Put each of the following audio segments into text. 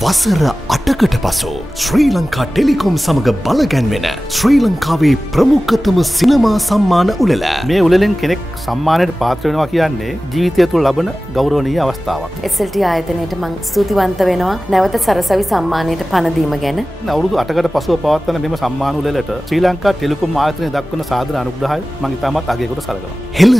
වසර අටකට පසු ශ්‍රී ලංකා ටෙලිකොම් සමඟ බලගැන්වෙන ශ්‍රී ලංකාවේ ප්‍රමුඛතම සිනමා සම්මාන උළෙල මේ උලෙන් කෙනෙක් සම්මානයට පාත්‍රවෙනවා කියන්නේ ජීවිතය තුළ ලබන ගෞරවනීය අවස්ථාවක්. SLT ආයතනයට මං ස්තුතිවන්ත වෙනවා නැවත සරසවි සම්මානයට පණදීම ගැන. අවුරුදු අටකට පසුව පවත්වන මෙම සම්මාන උලට ශ්‍රී ලංකා ටෙලිකොම් ආයතනය දක්වන සාධන අනුග්‍රහය මං ඉතාමත් අගයකොට සලකනවා. හෙළ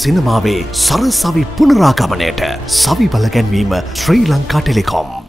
සිනමාවේ සරසවි පුනරාගමනයට සවි බලගැන්වීම ශ්‍රී ලංකා ටෙලිකොම්.